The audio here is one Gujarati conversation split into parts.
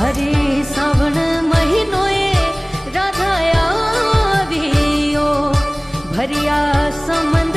હરી શ્રાવણ મહિનો એ રાધાયાવીઓ, ભર્યા સમંદ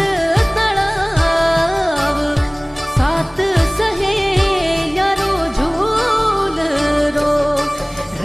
તળાવ, સાત સહેલ્યારો ઝૂલરો,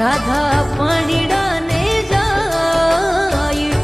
રાધા પાણીડાને જાય,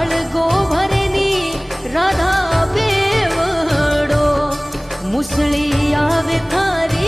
અળગો ભરેની રાધા બેવડો, મુસળી આવે થારી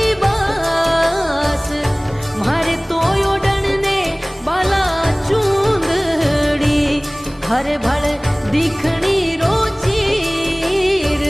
હર ભળ દીખણી રોચીર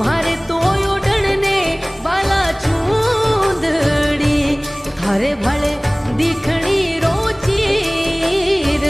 મારે તોયો ડણને બાલા ચૂંદડી. હર ભળ દીખણી રોચીર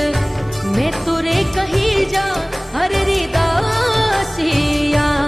મેં તુરે કહી જા હર રી દાસિયા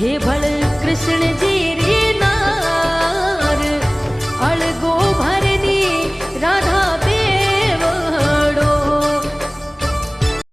હે ભળ કૃષ્ણજી રે ના